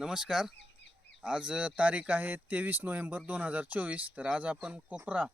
नमस्कार. आज तारीख आहे तेवीस नोव्हेंबर दोन हजार चोवीस. तर आज आपण कोपरा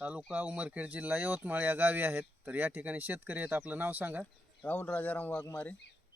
तालुका उमरखेड जिल्हा यवतमाळ या गावी आहेत. तर या ठिकाणी शेतकरी आहेत. आपलं नाव सांगा. राहुल राजाराम वाघमारे.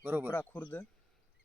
बरोबर. कोपरा खुर्द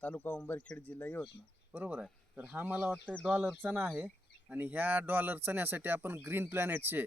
तालुका उंबरखेड जिल्हा यवतमाळ. बरोबर आहे. तर हा मला वाटतं डॉलर चणा आहे. आणि ह्या डॉलर चण्यासाठी आपण ग्रीन प्लॅनेटचे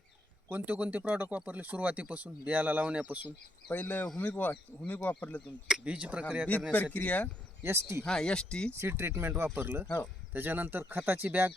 कोणते कोणते प्रॉडक्ट वापरले सुरुवातीपासून बियाला लावण्यापासून? पहिलं हुमिक वा हुमिक वापरलं तुमचं. बीज प्रक्रिया बीज प्रक्रिया एस टी हा एस टी सीड ट्रीटमेंट वापरलं. हो. त्याच्यानंतर खताची बॅग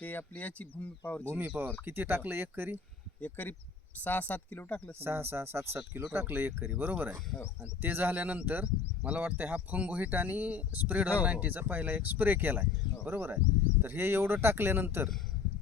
ते आपली याची भूमी पॉवर भूमी पॉवर किती टाकलं एकरी? एकरी सहा सात किलो टाकलं सहा सहा सात सात किलो टाकलं एकरी बरोबर आहे. हो. आणि ते झाल्यानंतर मला वाटतं हा फंगो हिट आणि स्प्रेड हो, हो. नाईन्टीचा पहिला एक स्प्रे केला आहे हो. बरोबर आहे. तर हे एवढं टाकल्यानंतर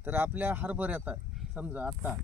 तर आपल्या हरभऱ्यात समजा आता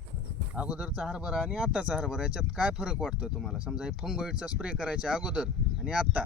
अगोदरचा हरभरा आणि आताचा हरभरा याच्यात काय फरक वाटतोय तुम्हाला? समजा हे फंगो हिटचा स्प्रे करायच्या अगोदर आणि आता.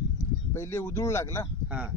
पहिले उधळू लागला. हां.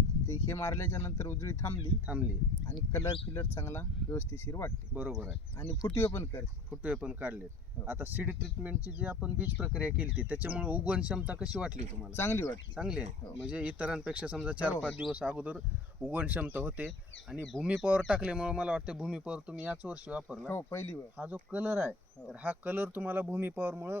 ते हे मारल्याच्या नंतर उधळी थांबली. थांबली. आणि कलर फिलर चांगला व्यवस्थितशीर वाटते बरोबर आहे. आणि फुटवे पण कर फुटवे पण काढलेत. हो. आता सीड ट्रीटमेंटची जी आपण बीज प्रक्रिया केली होती त्याच्यामुळे उगवण क्षमता कशी वाटली तुम्हाला? चांगली वाटली. चांगली आहे. हो. म्हणजे इतरांपेक्षा समजा चार हो. पाच दिवस अगोदर उगवण क्षमता होते. आणि भूमी पॉवर टाकल्यामुळे मला वाटतं भूमी पॉवर तुम्ही याच वर्षी वापरला. हो पहिली वेळ. हा जो कलर आहे. तर हा कलर तुम्हाला भूमी पॉवर मुळे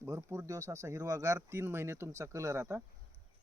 भरपूर दिवस असा हिरवागार तीन महिने तुमचा कलर आता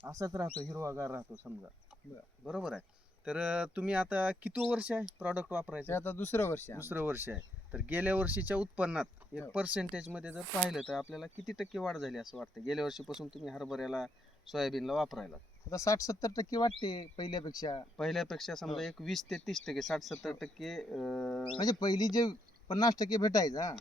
असाच राहतो हिरवागार राहतो समजा. बरं. बरोबर आहे. तर तुम्ही आता किती वर्ष आहे प्रॉडक्ट वापरायचं? आता दुसरं वर्ष आहे. दुसरं वर्ष आहे. तर गेल्या वर्षीच्या उत्पन्नात एक हो. पर्सेंटेजमध्ये जर पाहिलं तर आपल्याला किती टक्के वाढ झाली असं वाटतं गेल्या वर्षीपासून तुम्ही हरभऱ्याला सोयाबीनला वापरायला. आता साठ सत्तर टक्के वाटते पहिल्यापेक्षा. पहिल्यापेक्षा समजा हो. एक वीस ते तीस टक्के साठ सत्तर टक्के अं, म्हणजे पहिली जे पन्नास टक्के भेटायचा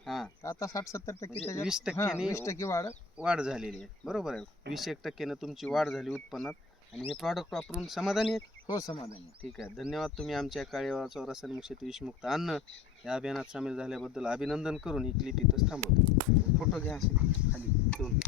हा. आता साठ सत्तर टक्के म्हणजे त्याच्यात- 20 हा, टक्क्यांनी- वीस टक्के वाढ. वाढ झालेली आहे. बरोबर आहे? वीस एक टक्क्यानं तुमची वाढ झाली उत्पन्नात आणि हे प्रॉडक्ट वापरून समाधानी आहेत? हो समाधानी ठीक आहे. धन्यवाद तुम्ही आमच्या काळेवाचा रासायनिक शेती विषमुक्त अन्न या अभियानात सामील झाल्याबद्दल अभिनंदन करून ही क्लिप इथंच थांबवतो. फोटो घ्या असे खाली.